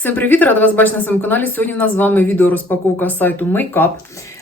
Всім привіт! Рада вас бачити на своєму каналі. Сьогодні в нас з вами відео розпаковка сайту Makeup.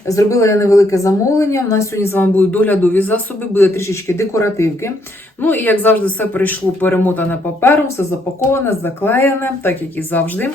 Зробила я невелике замовлення. У нас сьогодні з вами будуть доглядові засоби, буде трішечки декоративки. Ну і як завжди, все прийшло перемотане папером, все запаковане, заклеєне, так як і завжди.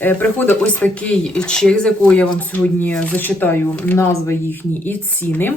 Е, Приходить ось такий чек, з якого я вам сьогодні зачитаю назви їхні і ціни.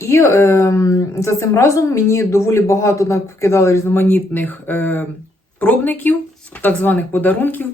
І е, за цим разом мені доволі багато накидали різноманітних е, пробників, так званих подарунків.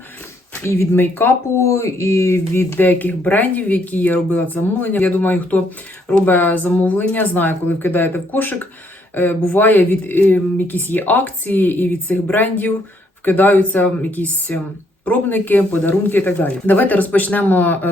І від мейкапу, і від деяких брендів, які я робила замовлення. Я думаю, хто робить замовлення, знає, коли вкидаєте в кошик. е, Буває від е, якісь є акції, і від цих брендів вкидаються якісь е, пробники, подарунки і так далі. Давайте розпочнемо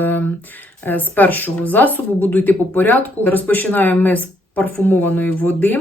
з першого засобу. Буду йти по порядку. Розпочинаємо ми з парфумованої води.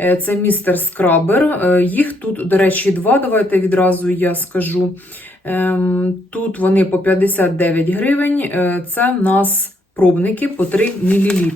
Е, Це містер Скрабер. Е, Їх тут, до речі, два. Давайте відразу я скажу. Ем, Тут вони по 59 гривень. Е, Це в нас пробники по 3 мл.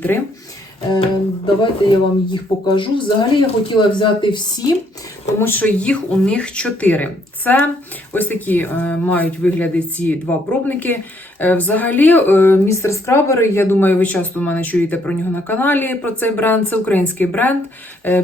Давайте я вам їх покажу. Взагалі я хотіла взяти всі, тому що їх у них чотири. Це ось такі е, мають вигляди ці два пробники. Е, Взагалі, е, містер Скрабер, я думаю, ви часто в мене чуєте про нього на каналі, про цей бренд. Це український бренд.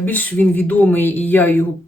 Більш він відомий, і я його,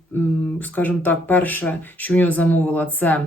скажімо так, перше, що в нього замовила, це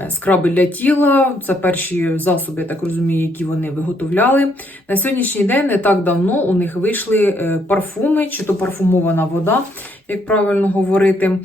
е, скраби для тіла. Це перші засоби, я так розумію, які вони виготовляли. На сьогоднішній день не так давно у них вийшли е, парфуми, чи то парфумована вода, як правильно говорити.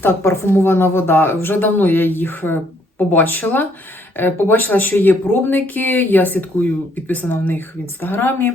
Так, парфумована вода. Вже давно я їх е, побачила. Е, Побачила, що є пробники, я слідкую, підписана в них в інстаграмі.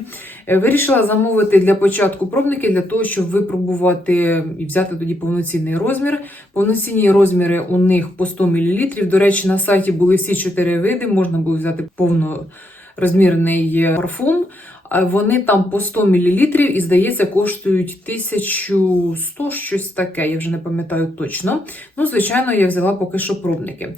Е, Вирішила замовити для початку пробники для того, щоб випробувати і взяти тоді повноцінний розмір. Повноцінні розміри у них по 100 мл. До речі, на сайті були всі чотири види, можна було взяти повнорозмірний е, парфум. Вони там по 100 мл і, здається, коштують 1100, щось таке, я вже не пам'ятаю точно. Ну, звичайно, я взяла поки що пробники.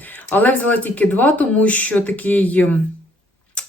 Але взяла тільки два, тому що такий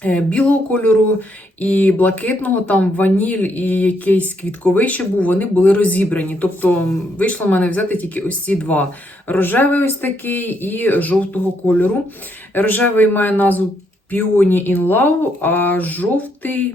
е, білого кольору і блакитного, там ваніль і якийсь квітковий ще був, вони були розібрані. Тобто вийшло в мене взяти тільки ось ці два. Рожевий ось такий і жовтого кольору. Рожевий має назву Peony in Love, а жовтий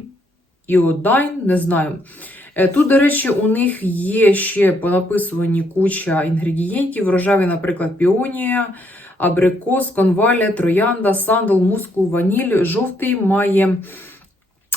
Іодайн, не знаю. Е, Тут, до речі, у них є ще понаписувані куча інгредієнтів. Рожевий, наприклад, піонія, абрикос, конваля, троянда, сандал, мускул, ваніль. Жовтий має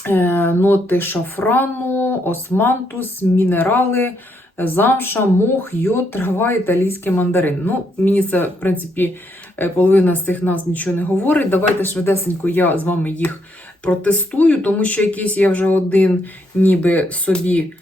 е, ноти шафрану, османтус, мінерали, замша, мох, йод, трава, італійський мандарин. Ну, мені це, в принципі, е, половина з цих назв нічого не говорить. Давайте швидесенько я з вами їх протестую, тому що якийсь я вже один ніби собі.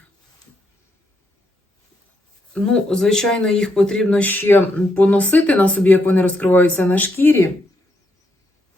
Ну, звичайно, їх потрібно ще поносити на собі, як вони розкриваються на шкірі.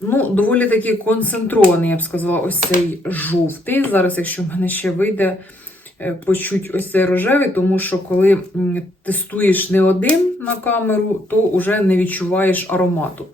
Ну, доволі таки концентрований, я б сказала, ось цей жовтий. Зараз, якщо в мене ще вийде, е, почуть ось цей рожевий, тому що коли тестуєш не один на камеру, то вже не відчуваєш аромату.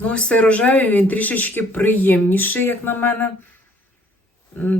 Ну, ось цей рожевий, він трішечки приємніший, як на мене.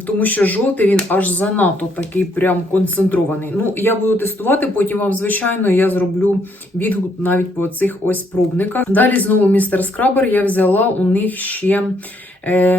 Тому що жовтий він аж занадто такий прям концентрований. Ну, я буду тестувати, потім вам, звичайно, я зроблю відгук навіть по цих ось пробниках. Далі знову містер Скрабер я взяла у них ще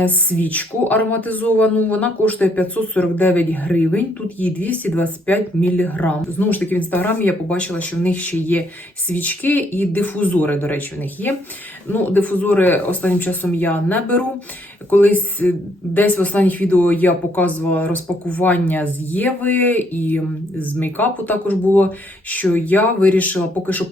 свічку ароматизовану. Вона коштує 549 гривень. Тут їй 225 мг. Знову ж таки, в інстаграмі я побачила, що в них ще є свічки і дифузори, до речі, в них є. Ну, дифузори останнім часом я не беру. Колись е, десь в останніх відео я показувала розпакування з Єви і з мейкапу також було, що я вирішила поки що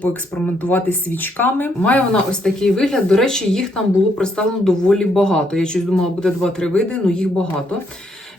поекспериментувати свічками. Має вона ось такий вигляд. До речі, їх там було представлено доволі багато. Я щось думала, буде 2-3 види, але їх багато.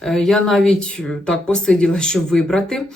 Е, Я навіть е, так посиділа, щоб вибрати.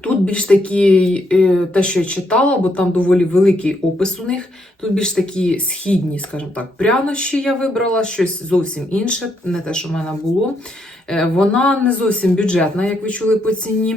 Тут більш такі, е, те, що я читала, бо там доволі великий опис у них. Тут більш такі східні, скажімо так, прянощі я вибрала, щось зовсім інше, не те, що в мене було. Е, Вона не зовсім бюджетна, як ви чули по ціні.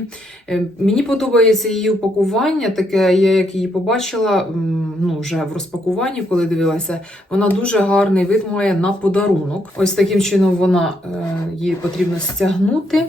Е, Мені подобається її упакування, таке, я як її побачила ну, вже в розпакуванні, коли дивилася, вона дуже гарний вид має на подарунок. Ось таким чином вона е, її потрібно стягнути.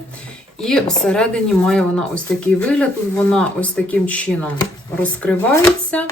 І всередині має вона ось такий вигляд. Тут вона ось таким чином розкривається.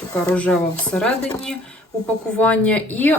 така рожева всередині упакування. І е,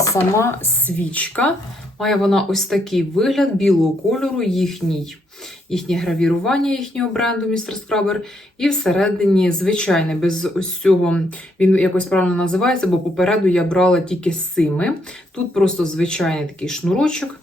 сама свічка. Має вона ось такий вигляд білого кольору, їхній, їхнє гравірування їхнього бренду Містер Скрабер. І всередині звичайне, без ось цього, він якось правильно називається, бо попереду я брала тільки з цими. Тут просто звичайний такий шнурочок.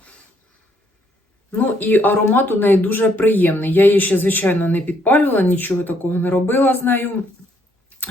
Ну і аромат у неї дуже приємний. Я її ще, звичайно, не підпалювала, нічого такого не робила з нею.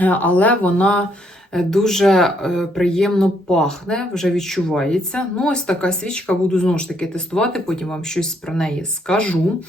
Е, Але вона дуже е, приємно пахне, вже відчувається. Ну, ось така свічка, буду знову ж таки тестувати, потім вам щось про неї скажу.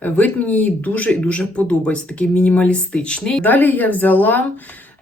Е, Вид мені дуже і дуже подобається, такий мінімалістичний. Далі я взяла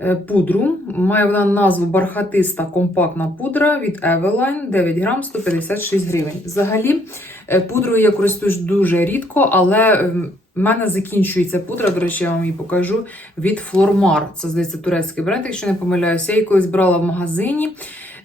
е, пудру. Має вона назву бархатиста компактна пудра від Eveline 9 грам 156 гривень. Взагалі, е, пудрою я користуюсь дуже рідко, але в мене закінчується пудра, до речі, я вам її покажу від Flormar. Це, здається, турецький бренд, якщо не помиляюся. Я її колись брала в магазині.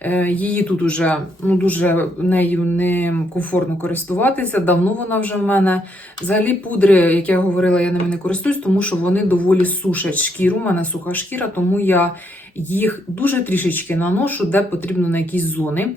Е, Її тут уже ну, дуже нею не комфортно користуватися. Давно вона вже в мене. Взагалі, пудри, як я говорила, я ними не користуюсь, тому що вони доволі сушать шкіру. У мене суха шкіра, тому я їх дуже трішечки наношу, де потрібно на якісь зони.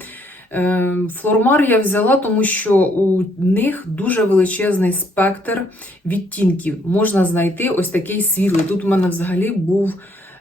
Е, Флормар я взяла, тому що у них дуже величезний спектр відтінків. Можна знайти ось такий світлий. Тут у мене взагалі був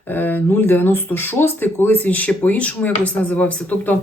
е, 0,96, колись він ще по-іншому якось називався. Тобто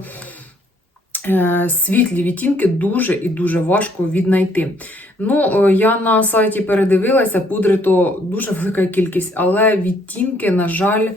е, світлі відтінки дуже і дуже важко віднайти. Ну, е, я на сайті передивилася, пудри то дуже велика кількість, але відтінки, на жаль,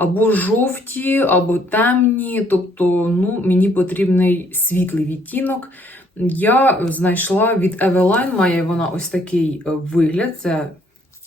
або жовті, або темні. Тобто, ну, мені потрібний світлий відтінок. Я знайшла від Eveline, має вона ось такий е, вигляд. Це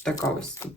така ось тут.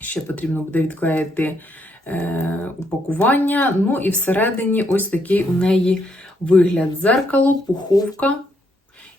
Ще потрібно буде відклеїти е, упакування. Ну і всередині ось такий у неї вигляд. Дзеркало, пуховка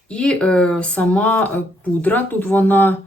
і е, сама е, пудра. Тут вона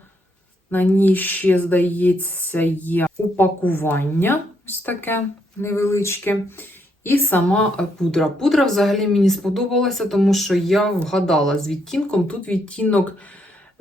на ній ще, здається, є упакування. Ось таке невеличке. І сама пудра. Пудра взагалі мені сподобалася, тому що я вгадала з відтінком. Тут відтінок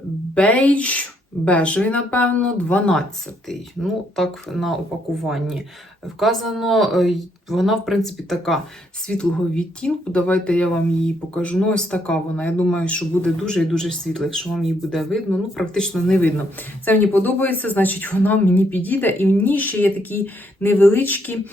бейдж, бежевий, напевно, 12-й. Ну, так, на упакуванні. Вказано, е, вона, в принципі, така світлого відтінку. Давайте я вам її покажу. Ну, ось така вона. Я думаю, що буде дуже і дуже світла. Якщо вам її буде видно, ну, практично не видно. Це мені подобається, значить, вона мені підійде. І в ній ще є такі невеличкі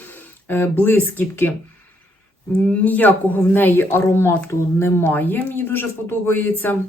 е, блискітки. Ніякого в неї аромату немає. Мені дуже подобається.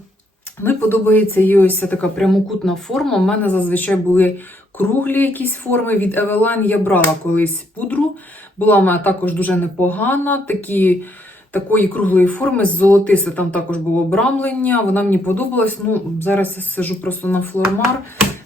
Ну і подобається їй ось така прямокутна форма. У мене зазвичай були круглі якісь форми. Від Eveline я брала колись пудру. Була в також дуже непогана. Такі, такої круглої форми з золотисте там також було обрамлення. Вона мені подобалась. Ну, Зараз я сижу просто на флормар.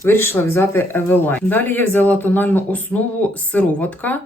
Вирішила взяти Eveline. Далі я взяла тональну основу сироватка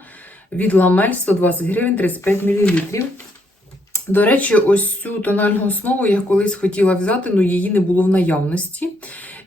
від Ламель 120 гривень 35 мл. До речі, ось цю тональну основу я колись хотіла взяти, але її не було в наявності.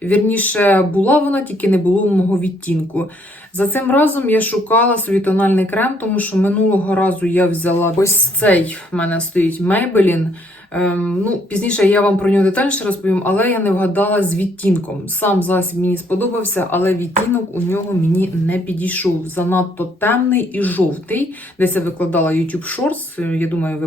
Вірніше, була вона, тільки не було мого відтінку. За цим разом я шукала собі тональний крем, тому що минулого разу я взяла ось цей в мене стоїть Maybelline. Ем, ну, Пізніше я вам про нього детальніше розповім, але я не вгадала з відтінком. Сам засіб мені сподобався, але відтінок у нього мені не підійшов. Занадто темний і жовтий. Десь я викладала YouTube Shorts, я думаю, ви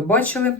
бачили.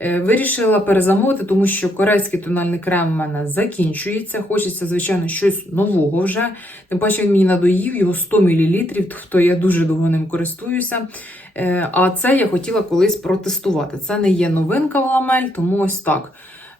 Е, Вирішила перезамовити, тому що корейський тональний крем в мене закінчується. Хочеться, звичайно, щось нового вже. Тим паче він мені надоїв, його 100 мл, тобто я дуже довго ним користуюся. Е, А це я хотіла колись протестувати. Це не є новинка в ламель, тому ось так.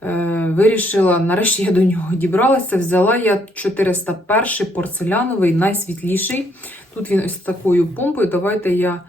Е, Вирішила, нарешті я до нього дібралася. Взяла я 401 порцеляновий, найсвітліший. Тут він ось такою помпою. Давайте я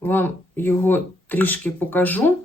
вам його трішки покажу.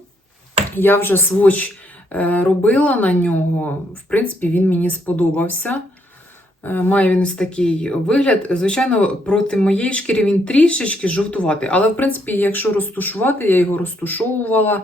Я вже своч е, робила на нього. В принципі, він мені сподобався. Е, Має він ось такий вигляд. Звичайно, проти моєї шкіри він трішечки жовтуватий. Але, в принципі, якщо розтушувати, я його розтушовувала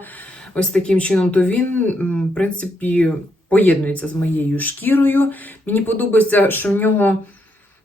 ось таким чином, то він, в принципі, поєднується з моєю шкірою. Мені подобається, що в нього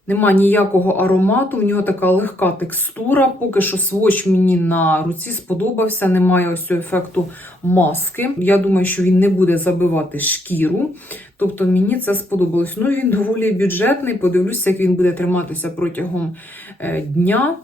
Нема ніякого аромату, в нього така легка текстура. Поки що сводч мені на руці сподобався. Немає ось цього ефекту маски. Я думаю, що він не буде забивати шкіру. Тобто мені це сподобалось. Ну він доволі бюджетний. Подивлюся, як він буде триматися протягом е, дня.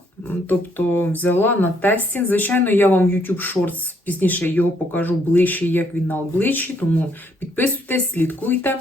Тобто взяла на тесті. Звичайно, я вам в YouTube Shorts пізніше його покажу ближче, як він на обличчі. Тому підписуйтесь, слідкуйте.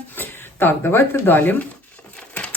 Так, давайте далі.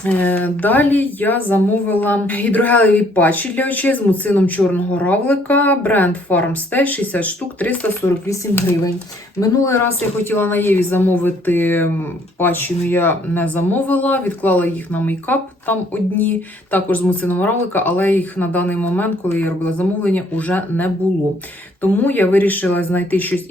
Е, Далі я замовила гідрогелеві патчі для очей з муцином чорного равлика. Бренд Farmstay 60 штук 348 гривень. Минулий раз я хотіла на Єві замовити патчі, але я не замовила. Відклала їх на мейкап, там одні, також з муцином равлика, але їх на даний момент, коли я робила замовлення, уже не було. Тому я вирішила знайти щось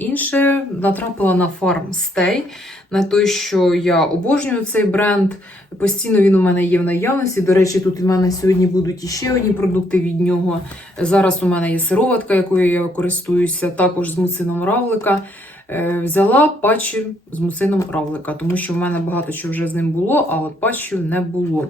інше. Натрапила на Farmstay, на те, що я обожнюю цей бренд. Постійно він у мене є в наявності. До речі, тут у мене сьогодні будуть іще одні продукти від нього. Зараз у мене є сироватка, якою я користуюся, також з муцином равлика. Е, Взяла патчі з муцином равлика, тому що в мене багато чого вже з ним було, а от патчів не було.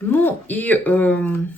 Ну і ем,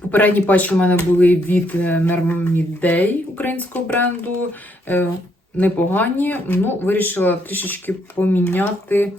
попередні патчі в мене були від Mermidday українського бренду. Е, непогані. Ну, вирішила трішечки поміняти,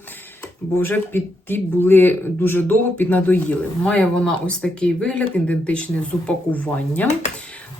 бо вже під ті були дуже довго піднадоїли. Має вона ось такий вигляд, ідентичний з упакуванням.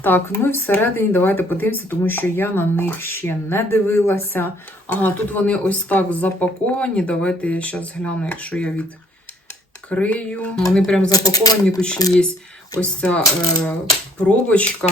Так, ну і всередині давайте подивимося, тому що я на них ще не дивилася. Ага, тут вони ось так запаковані. Давайте я зараз гляну, якщо я відкрию. Вони прям запаковані, тут ще є ось ця е, пробочка.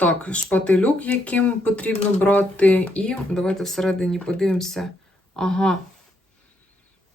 Так, шпательок, яким потрібно брати. І давайте всередині подивимося. Ага.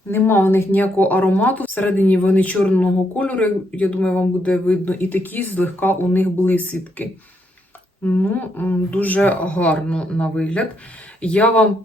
Нема у них ніякого аромату. Всередині вони чорного кольору, я думаю, вам буде видно. І такі злегка у них блисвітки. Ну, дуже гарно на вигляд. Я вам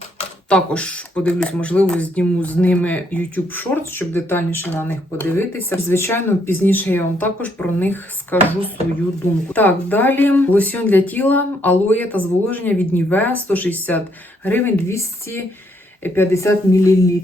також подивлюсь, можливо, зніму з ними YouTube Shorts, щоб детальніше на них подивитися. Звичайно, пізніше я вам також про них скажу свою думку. Так, далі лосьон для тіла, алоє та зволоження від Ніве 160 гривень 250 мл.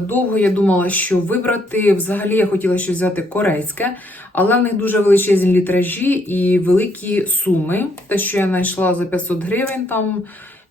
Довго я думала, що вибрати. Взагалі я хотіла щось взяти корейське, але в них дуже величезні літражі і великі суми. Те, що я знайшла за 500 гривень, там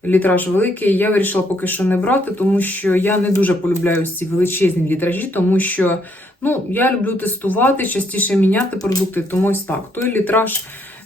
літраж великий, я вирішила поки що не брати, тому що я не дуже полюбляю ці величезні літражі, тому що ну, я люблю тестувати, частіше міняти продукти, тому ось так. Той літраж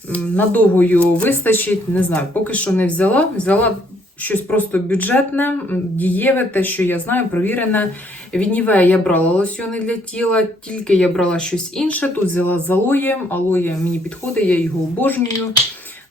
м, надовгою вистачить, не знаю, поки що не взяла. Взяла щось просто бюджетне, дієве, те, що я знаю, провірене. Від Нівея я брала лосьони для тіла, тільки я брала щось інше. Тут взяла з алоєм. Алоє мені підходить, я його обожнюю.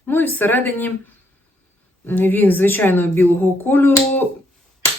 Ну і всередині він звичайно білого кольору.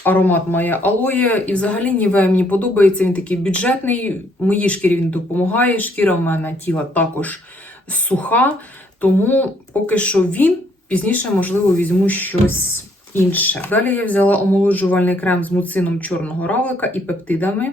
Аромат має алоє. І взагалі Нівея мені подобається. Він такий бюджетний. Моїй шкірі він допомагає. Шкіра в мене тіла також суха. Тому поки що він пізніше, можливо, візьму щось інше. Далі я взяла омолоджувальний крем з муцином чорного равлика і пептидами.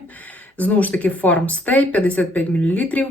Знову ж таки, Farmstay 55 мл.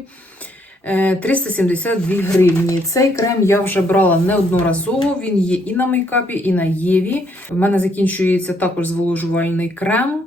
Е, 372 гривні. Цей крем я вже брала неодноразово. Він є і на мейкапі, і на Єві. В мене закінчується також зволожувальний крем.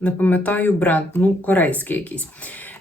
Не пам'ятаю бренд, ну, корейський якийсь.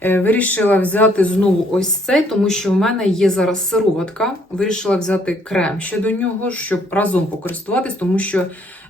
Е, Вирішила взяти знову ось цей, тому що в мене є зараз сироватка. Вирішила взяти крем ще до нього, щоб разом покористуватись, тому що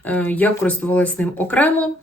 е, я користувалася ним окремо,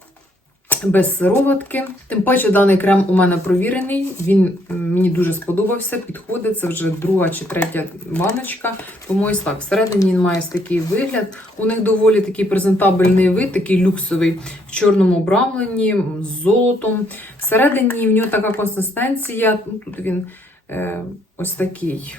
без сироватки. Тим паче, даний крем у мене провірений. Він мені дуже сподобався, підходить. Це вже друга чи третя баночка. Тому ось так. Всередині він має ось такий вигляд. У них доволі такий презентабельний вид, такий люксовий в чорному обрамленні, з золотом. Всередині в нього така консистенція. Ну, тут він е, ось такий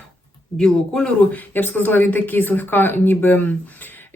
білого кольору. Я б сказала, він такий злегка, ніби.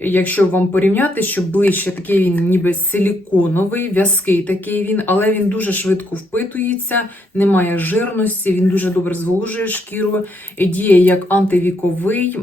Якщо вам порівняти, щоб ближче, такий він ніби силіконовий, в'язкий такий він, але він дуже швидко впитується, немає жирності, він дуже добре зволожує шкіру, діє як антивіковий.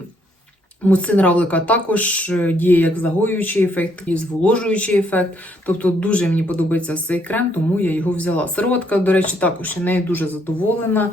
Муцин равлика також е, діє як загоюючий ефект і зволожуючий ефект. Тобто дуже мені подобається цей крем, тому я його взяла. Сироватка, до речі, також я нею дуже задоволена.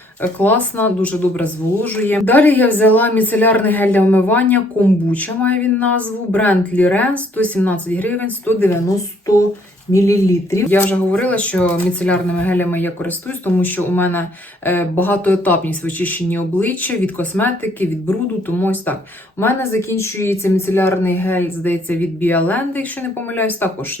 Класна, дуже добре зволожує. Далі я взяла міцелярний гель для вмивання, комбуча має він назву. Бренд Лірен 117 гривень 190 мл. Я вже говорила, що міцелярними гелями я користуюсь, тому що у мене е, багатоетапність в очищенні обличчя від косметики, від бруду, тому ось так. У мене закінчується міцелярний гель, здається, від Біаленди, якщо не помиляюсь, також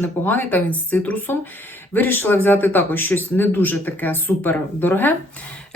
непоганий, та він з цитрусом. Вирішила взяти також щось не дуже таке супер дороге.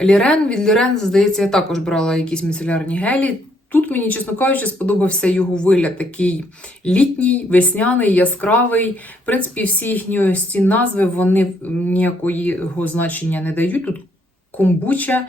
Лірен від Лірен, здається, я також брала якісь міцелярні гелі. Тут мені, чесно кажучи, сподобався його вигляд такий літній, весняний, яскравий. В принципі, всі їхні ось ці назви вони ніякого значення не дають. Тут комбуча,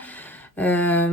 е,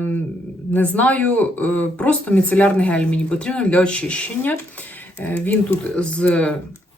не знаю, е, просто міцелярний гель мені потрібно для очищення. Е, він тут з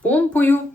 помпою.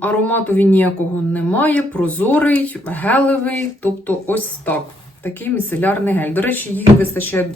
Аромату він ніякого немає, прозорий, гелевий, тобто ось так. Такий міцелярний гель. До речі, їх вистачає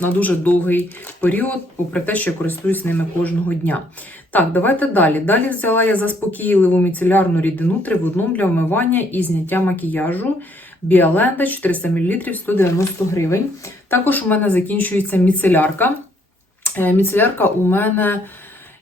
на дуже довгий період, попри те, що я користуюсь ними кожного дня. Так, давайте далі. Далі взяла я заспокійливу міцелярну рідину три в одному для вмивання і зняття макіяжу. Біаленда 400 мл 190 гривень. Також у мене закінчується міцелярка. Е, Міцелярка у мене,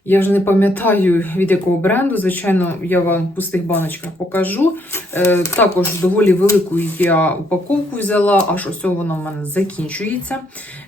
я вже не пам'ятаю від якого бренду. Звичайно, я вам в пустих баночках покажу. Е, Також доволі велику я упаковку взяла, аж ось вона в мене закінчується.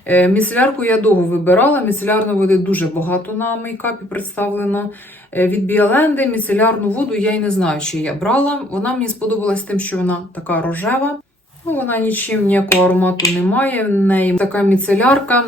Е, Міцелярку я довго вибирала. Міцелярної води дуже багато на мейкапі представлено. Е, Від Біаленди міцелярну воду я й не знаю, чи я брала. Вона мені сподобалась тим, що вона така рожева. Ну, вона нічим ніякого аромату не має. В неї така міцелярка.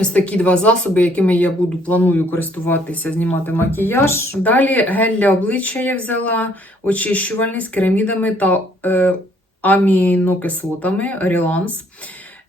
Ось такі два засоби, якими я буду планую користуватися, знімати макіяж. Далі гель для обличчя я взяла очищувальний з керамідами та е, амінокислотами.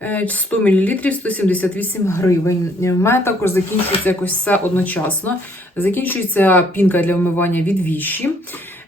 Е, 100 мл 178 гривень. В мене також закінчується якось все одночасно. Закінчується пінка для вмивання від віші.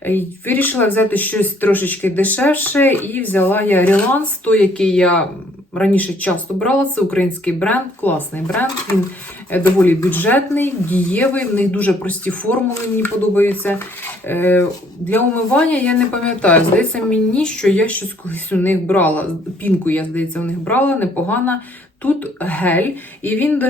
Е, Вирішила взяти щось трошечки дешевше і взяла я Relance, той, який я раніше часто брала. Це український бренд, класний бренд. Він е, доволі бюджетний, дієвий. В них дуже прості формули, мені подобаються. Е, Для умивання я не пам'ятаю. Здається, мені, що я щось колись у них брала. Пінку я, здається, у них брала, непогана. Тут гель, і він, до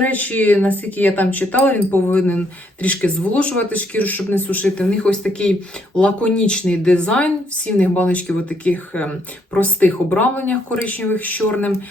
речі, наскільки я там читала, він повинен трішки зволожувати шкіру, щоб не сушити. В них ось такий лаконічний дизайн. Всі в них баночки в таких ем, простих обрамленнях коричневих з чорним.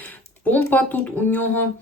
Помпа тут у нього.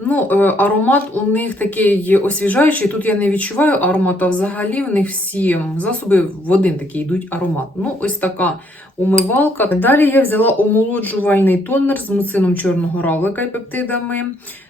Ну, е, аромат у них такий освіжаючий. Тут я не відчуваю аромату, а взагалі в них всі засоби в один такий йдуть аромат. Ну, ось така умивалка. Далі я взяла омолоджувальний тонер з муцином чорного равлика і пептидами.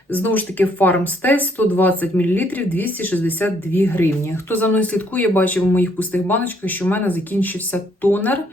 Знову ж таки, Farmstay 120 мл 262 гривні. Хто за мною слідкує, бачив у моїх пустих баночках, що в мене закінчився тонер.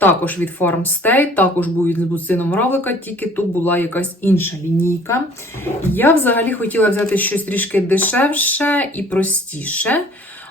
Також від Farmstay, також був від бусином равлика, тільки тут була якась інша лінійка. Я взагалі хотіла взяти щось трішки дешевше і простіше.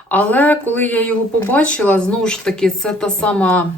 Але коли я його побачила, знову ж таки, це та сама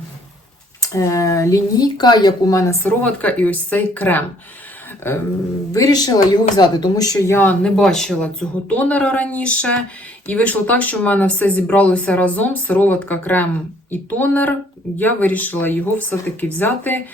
е, лінійка, як у мене сироватка, і ось цей крем. Ем, Вирішила його взяти, тому що я не бачила цього тонера раніше. І вийшло так, що в мене все зібралося разом: сироватка, крем і тонер. Я вирішила його все-таки взяти,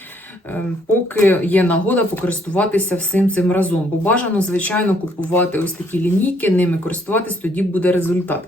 ем, поки є нагода покористуватися всім цим разом. Бо бажано, звичайно, купувати ось такі лінійки, ними користуватись, тоді буде результат.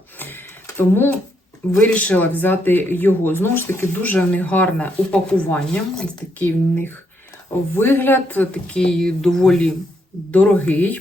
Тому вирішила взяти його. Знову ж таки, дуже в них гарне упакування. Ось такий в них вигляд, такий доволі дорогий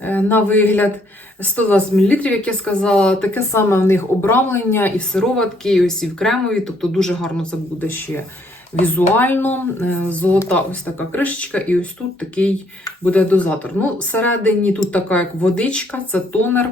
е, на вигляд. 120 мл, як я сказала, таке саме в них обрамлення і в сироватки, і ось і в кремові, тобто дуже гарно це буде ще візуально. Е, Золота ось така кришечка, і ось тут такий буде дозатор. Ну, всередині тут така як водичка, це тонер.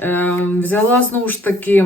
Е, Взяла знову ж таки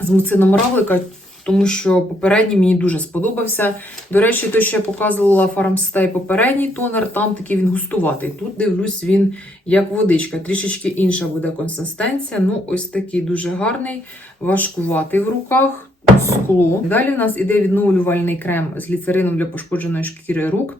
з муцином равлика, тому що попередній мені дуже сподобався. До речі, той, що я показувала Farmstay попередній тонер, там такий він густуватий. Тут дивлюсь, він як водичка, трішечки інша буде консистенція. Ну, ось такий дуже гарний, важкуватий в руках. Скло. Далі у нас іде відновлювальний крем з ліцерином для пошкодженої шкіри рук.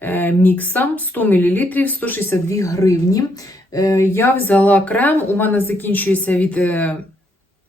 Е, Мікса 100 мл 162 гривні. Е, Я взяла крем, у мене закінчується від е,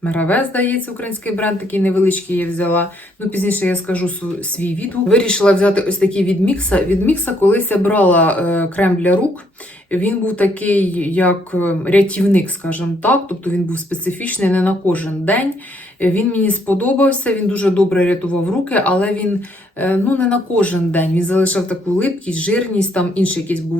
Мераве, здається, український бренд, такий невеличкий я взяла. Ну, пізніше я скажу свій відгук. Вирішила взяти ось такий від мікса. Від мікса колись я брала е, крем для рук. Він був такий, як е, рятівник, скажімо так. Тобто він був специфічний не на кожен день. Він мені сподобався, він дуже добре рятував руки, але він е, ну, не на кожен день. Він залишав таку липкість, жирність, там інший якийсь був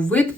вид.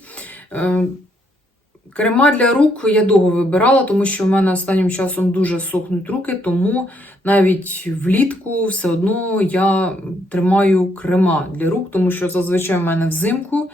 Крема для рук я довго вибирала, тому що в мене останнім часом дуже сохнуть руки, тому навіть влітку все одно я тримаю крема для рук, тому що зазвичай в мене взимку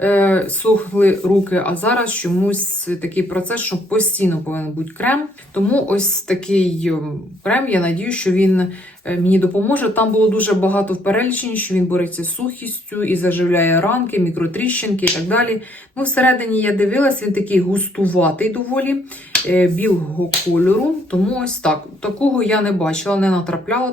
е, сохли руки, а зараз чомусь такий процес, що постійно повинен бути крем. Тому ось такий ем, крем, я надію, що він е, мені допоможе. Там було дуже багато в переліченні, що він бореться з сухістю і заживляє ранки, мікротріщинки і так далі. Ну, всередині я дивилась, він такий густуватий доволі е, білого кольору. Тому ось так. Такого я не бачила, не натрапляла,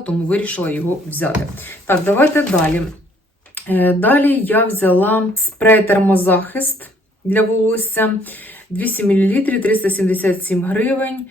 тому вирішила його взяти. Так, давайте далі. Е, Далі я взяла спрей термозахист для волосся 200 мл, 377 гривень.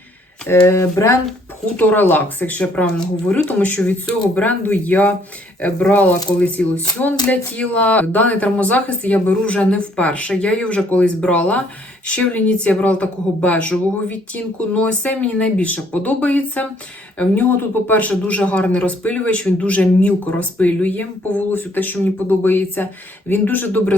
Е, Бренд Huto Relax, якщо я правильно говорю, тому що від цього бренду я е, брала колись і лосьон для тіла. Даний термозахист я беру вже не вперше. Я його вже колись брала. Ще в лініці я брала такого бежевого відтінку. Ну, ось цей мені найбільше подобається. В нього тут, по-перше, дуже гарний розпилювач, він дуже мілко розпилює по волосю, те, що мені подобається. Він дуже добре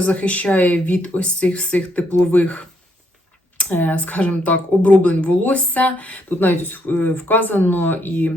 захищає від ось цих всіх теплових, е, скажімо так, оброблень волосся. Тут навіть е, вказано і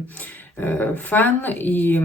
е, фен, і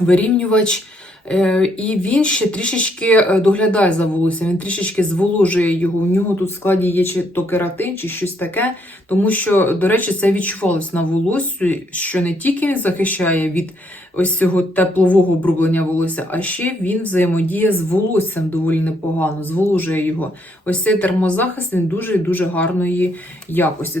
вирівнювач. Е, І він ще трішечки е, доглядає за волоссям, він трішечки зволожує його. У нього тут в складі є чи то кератин, чи щось таке. Тому що, до речі, це відчувалось на волоссю, що не тільки захищає від ось цього теплового обрублення волосся, а ще він взаємодіє з волоссям доволі непогано, зволожує його. Ось цей термозахист він дуже і дуже гарної якості.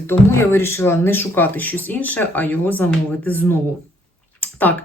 Тому я вирішила не шукати щось інше, а його замовити знову. Так.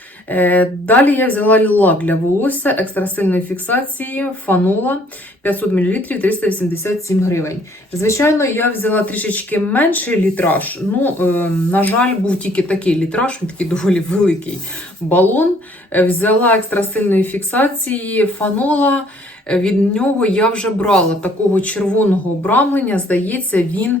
Е, Далі я взяла лак для волосся екстрасильної фіксації фанола 500 мл 387 гривень. Звичайно, я взяла трішечки менший літраж. Ну, е, на жаль, був тільки такий літраж, він такий доволі великий балон. Е, Взяла екстрасильної фіксації фанола. Від нього я вже брала такого червоного обрамлення. Здається, він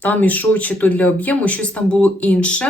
там ішов чи то для об'єму, щось там було інше.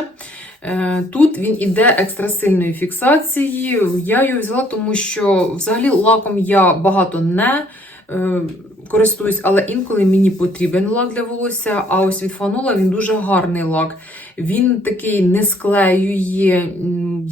Е, Тут він іде екстрасильної фіксації. Я його взяла, тому що взагалі лаком я багато не е, користуюсь, але інколи мені потрібен лак для волосся. А ось від фанола він дуже гарний лак. Він такий не склеює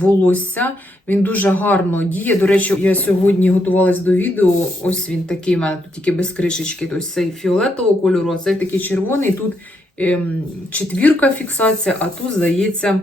волосся, він дуже гарно діє. До речі, я сьогодні готувалась до відео. Ось він такий у мене тут тільки без кришечки. Ось цей фіолетового кольору, а цей такий червоний. Тут ем, четвірка фіксація, а тут, здається,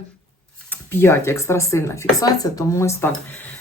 5 екстрасильна фіксація, тому ось так.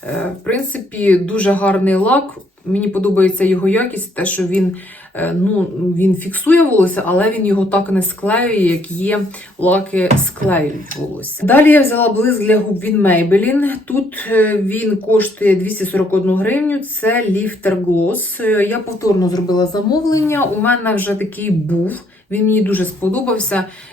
Е, В принципі, дуже гарний лак. Мені подобається його якість, те, що він, е, ну, він фіксує волосся, але він його так не склеює, як є лаки склеюють волосся. Далі я взяла блиск для губ від Maybelline. Тут е, він коштує 241 гривню. Це Lifter Gloss. Я повторно зробила замовлення. У мене вже такий був. Він мені дуже сподобався.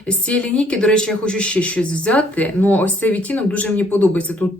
З цієї лінійки, до речі, я хочу ще щось взяти. Ну, ось цей відтінок дуже мені подобається. Тут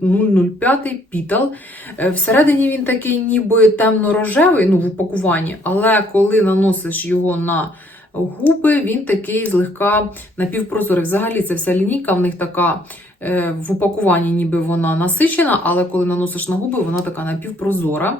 005 пітал. Е, Всередині він такий ніби темно-рожевий, ну, в упакуванні, але коли наносиш його на губи, він такий злегка напівпрозорий. Взагалі, ця вся лінійка в них така е, в упакуванні, ніби вона насичена, але коли наносиш на губи, вона така напівпрозора.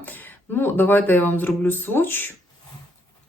Ну, давайте я вам зроблю сводч.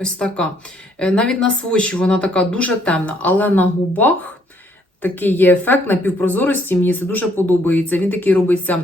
Ось така. Е, Навіть на свочі вона така дуже темна, але на губах такий є ефект напівпрозорості. Мені це дуже подобається. Він такий робиться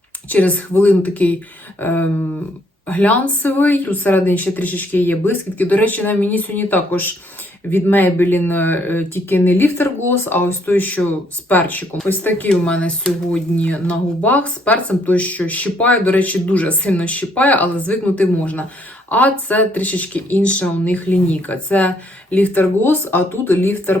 через хвилину такий ем, глянцевий. Тут всередині ще трішечки є блискітки. До речі, на мені сьогодні також від Maybelline е, тільки не Lifter Gloss, а ось той, що з перчиком. Ось такий у мене сьогодні на губах з перцем, той, що щипає, до речі, дуже сильно щипає, але звикнути можна. А це трішечки інша у них лінійка. Це Lifter Gloss, а тут Lifter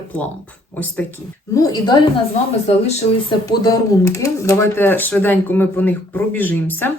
Plump. Ось такі. Ну і далі нас з вами залишилися подарунки. Давайте швиденько ми по них пробіжимося.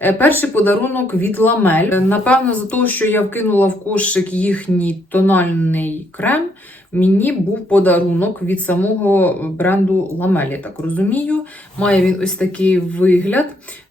Е, Перший подарунок від Ламель. Напевно, за те, що я вкинула в кошик їхній тональний крем, мені був подарунок від самого бренду Ламель, я так розумію. Має він ось такий вигляд.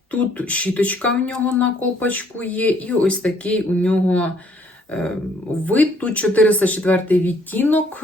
Тут щіточка в нього на колпачку є, і ось такий у нього е, вид. Тут 404 відтінок.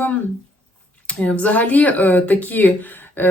Е, Взагалі, е, такі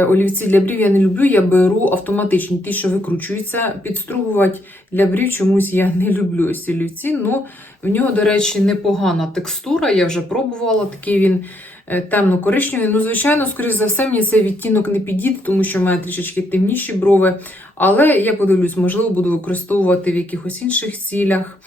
олівці для брів я не люблю. Я беру автоматичні, ті, що викручуються. Підстругувати для брів чомусь я не люблю ось ці олівці. Ну, в нього, до речі, непогана текстура. Я вже пробувала. Такий він темно-коричневий. Ну, звичайно, скоріш за все, мені цей відтінок не підійде, тому що в трішечки темніші брови. Але я подивлюсь, можливо, буду використовувати в якихось інших цілях.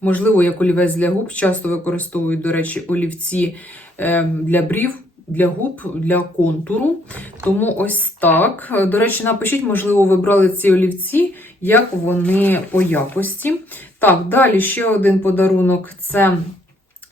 Можливо, як олівець для губ. Часто використовують, до речі, олівці е, для брів. Для губ, для контуру. Тому ось так. До речі, напишіть, можливо, ви брали ці олівці, як вони по якості. Так, далі ще один подарунок це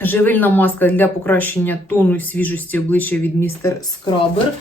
живильна маска для покращення тону і свіжості обличчя від містер Скрабер.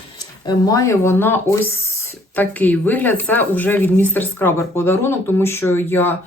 Е, Має вона ось такий вигляд. Це вже від містер Скрабер подарунок, тому що я,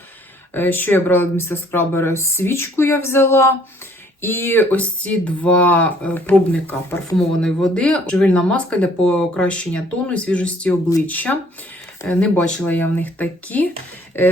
е, що я брала від містер Скрабер? Свічку я взяла. І ось ці два е, пробника парфумованої води. Живильна маска для покращення тону і свіжості обличчя. Не бачила я в них такі.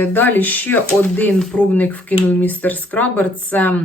Далі ще один пробник вкинув містер Скрабер. Це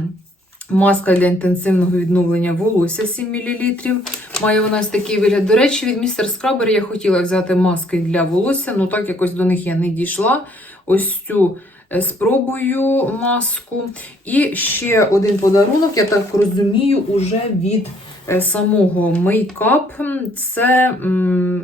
маска для інтенсивного відновлення волосся 7 мл. Має вона ось такий вигляд. До речі, від містер Скрабер я хотіла взяти маски для волосся, але так якось до них я не дійшла. Ось цю е, спробую маску. І ще один подарунок, я так розумію, уже від е, самого мейкап. Це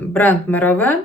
бренд Мераве.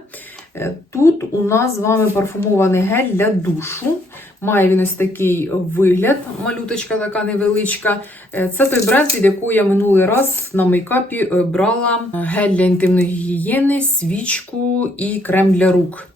Тут у нас з вами парфумований гель для душу. Має він ось такий вигляд, малюточка така невеличка. Е, Це той бренд, від якого я минулий раз на мейкапі е, брала гель для інтимної гігієни, свічку і крем для рук.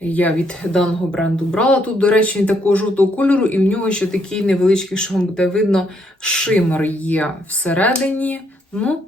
Я від даного бренду брала. Тут, до речі, він такого жовтого кольору, і в нього ще такий невеличкий, що вам буде видно, шимер є всередині. Ну,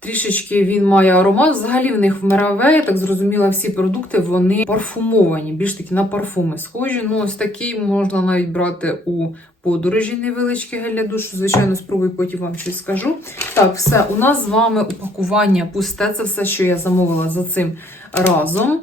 Трішечки він має аромат. Взагалі в них в Мераве, я так зрозуміла, всі продукти вони парфумовані, більш таки на парфуми схожі. Ну, ось такий можна навіть брати у подорожі невеличкий гель душу. Звичайно, спробую, потім вам щось скажу. Так, все, у нас з вами упакування пусте. Це все, що я замовила за цим разом.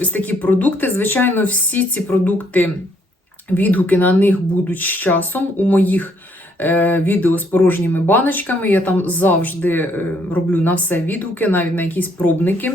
Ось такі продукти. Звичайно, всі ці продукти, відгуки на них будуть з часом. У моїх відео з порожніми баночками. Я там завжди е, роблю на все відгуки, навіть на якісь пробники.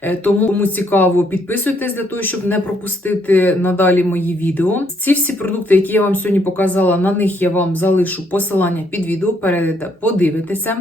Е, Тому цікаво, підписуйтесь для того, щоб не пропустити надалі мої відео. Ці всі продукти, які я вам сьогодні показала, на них я вам залишу посилання під відео. Перейдете, подивитеся.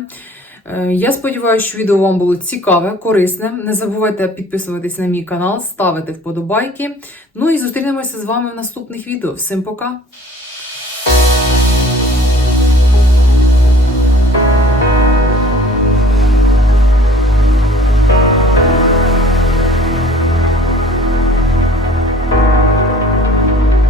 Е, Я сподіваюся, що відео вам було цікаве, корисне. Не забувайте підписуватись на мій канал, ставити вподобайки. Ну і зустрінемося з вами в наступних відео. Всім пока!